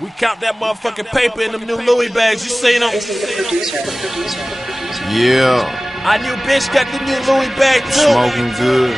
We count that motherfucking paper in them new Louis bags. You seen them? Yeah, Our new bitch got the new Louis bag too. smoking good.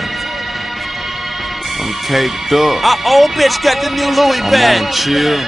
I'm caked up. Our old bitch got the new Louis I'm bag. on chill.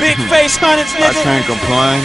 Big face hundreds, I can't complain.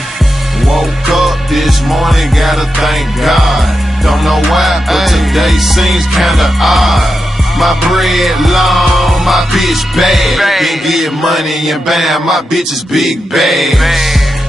Woke up this morning, gotta thank God. Don't know why, but today seems kinda odd. My bread long, my bitch bad. Been get money and bam, my bitch is big bag.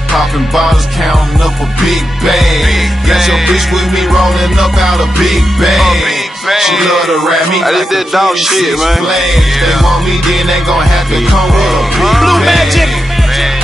Popping bottles, counting up a big bag. Got your bitch with me rolling up out a big bag. She love to rap me. I just like did a dog shit, Six man. Flags. They want me, then they gon' have to come with a uh-huh. big Blue bag. magic.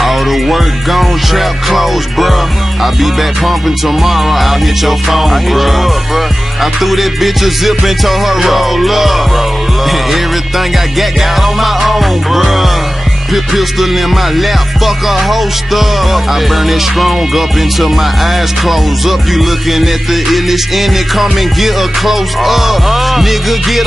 All the work gone, trap closed, bruh. I'll be back pumping tomorrow. I'll hit your phone, I bruh. I threw that bitch a zip and told her roll up. Roll up. Everything I got, got on my own, bruh. P- Pistol in my lap, fuck a holster. I burn it strong up until my eyes close up. You looking at the illest in it, come and get a close up. Nigga, get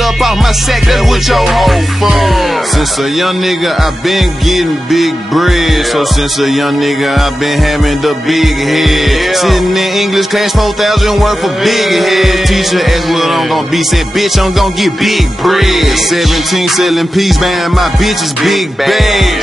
up off my sack, that's what your whole for. Since a young nigga, I been getting big bread. So since a young nigga, I been having the big head. Sitting in English class, 4,000 worth for big head. Teacher asked what I'm gonna be, said, bitch, I'm gonna get big bread. 17 selling peas, buying my bitches big bags.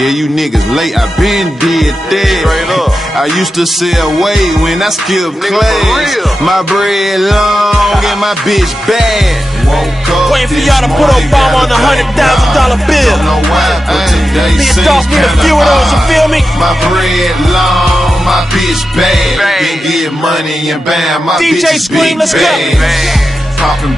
Yeah, you niggas late, I been did that. Straight up. I used to sell way when I skipped Nigga, class. My bread long and my bitch bad. Woke up Waiting for y'all to put morning, Obama on gotta a hundred thank thousand God. dollar bill. Don't know why, but today Me and seems Dolph need a kinda few of those, you feel me? My bread long, my bitch bad. Bad. Then get money and bam, my DJ bitch is Scream, big let's go. bad. Popping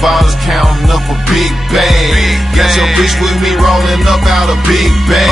bottles, counting up a big bag. Got your bitch with me rolling up out a big bag.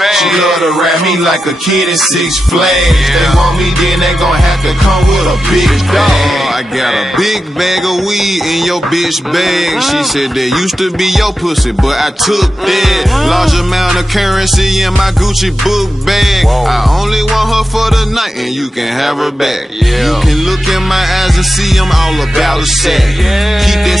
Big love to rap me like a kid in Six Flags. They want me, then they gon' have to come with a big bag. I got a big bag of weed in your bitch bag. She uh-huh. said that used to be your pussy, but I took that. Uh-huh. Large amount of currency in my Gucci book bag. Whoa. I only want her for the night, and you can have her back. Yeah. You can look in my eyes and see I'm all about a sack. Yeah. Keep that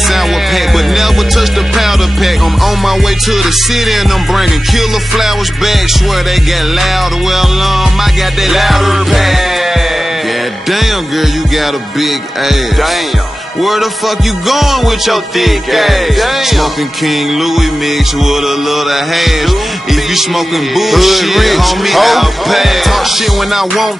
sour pack, but never touch the powder pack. I'm on my way to the city and I'm bringing killer flowers back. Swear they get loud, well, um, I got that louder pack. Yeah, damn, girl, you got a big ass. Damn. Where the fuck you going with your thick ass? Damn. Smoking King Louis mix with a little hash. You smoking bullshit, rich, homie, ho. I'll pass. Talk shit when I want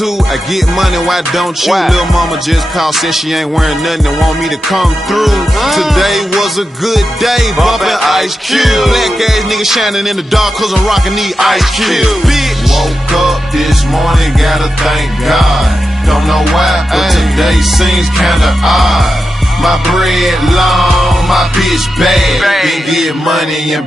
to. I get money, why don't you? Why? Little mama just called, said she ain't wearing nothing and want me to come through. Today was a good day, bumping Ice Cube. Black ass nigga shining in the dark cause I'm rocking these Ice Cube. Bitch. Woke up this morning, gotta thank God. Don't know why, but today seems kinda odd. My bread long, my bitch bad. Bad. Then get money and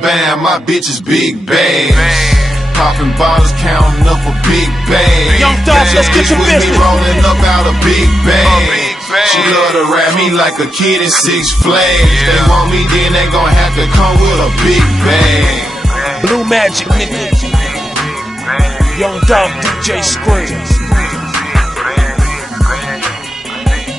bam, my bitch is big bag. Popping bottles, counting up a big bag. Young Dolph, let's get Bitch your with business. Me rolling up out a big bag. big bag. She love to rap me like a kid in Six Flags. They want me, then they gon' have to come with a big bag. Blue magic, nigga. Young Dolph, DJ Scream.